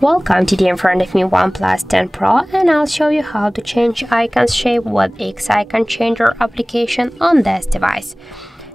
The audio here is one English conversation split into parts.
Welcome to the in front of me OnePlus 10 Pro and I'll show you how to change icons shape with X Icon Changer application on this device.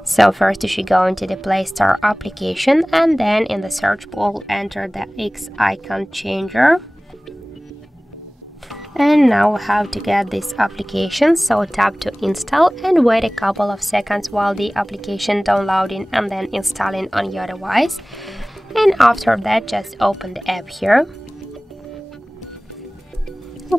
So first you should go into the Play Store application and then in the search bar enter the X Icon Changer. And now we have to get this application. So tap to install and wait a couple of seconds while the application downloading and then installing on your device. And after that just open the app here.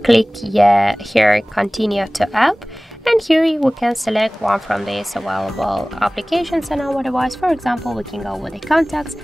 Click yeah, here continue to app. And here we can select one from these available applications on our device. For example we can go with the contacts.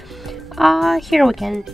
Uh, here we can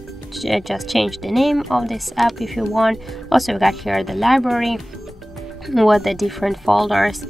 just change the name of this app if you want. Also we got here the library with the different folders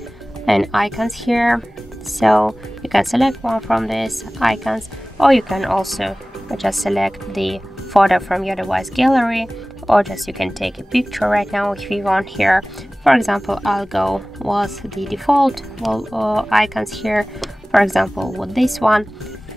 and icons here. So you can select one from these icons or you can also just select the photo from your device gallery or just you can take a picture right now if you want here. For example I'll go with the default well, uh, icons here. For example with this one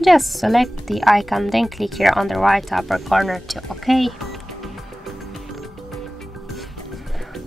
just select the icon then click here on the right upper corner to OK.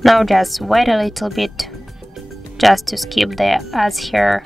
Now just wait a little bit just to skip the ads here.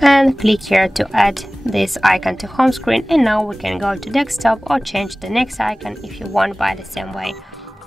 And click here to add this icon to home screen and now we can go to desktop or change the next icon if you want by the same way.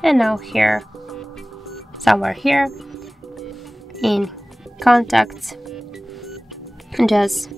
And now here somewhere here in contacts just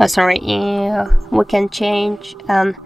oh, sorry uh, we can change and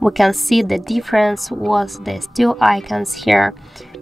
we can see the difference with these two icons here.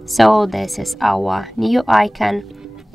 So this is our new icon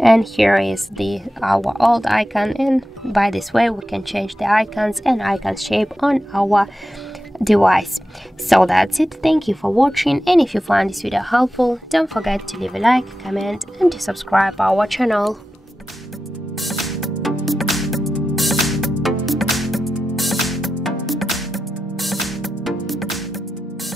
and here is the our old icon and by this way we can change the icons and icon shape on our device. So that's it. Thank you for watching and if you find this video helpful don't forget to leave a like comment and to subscribe our channel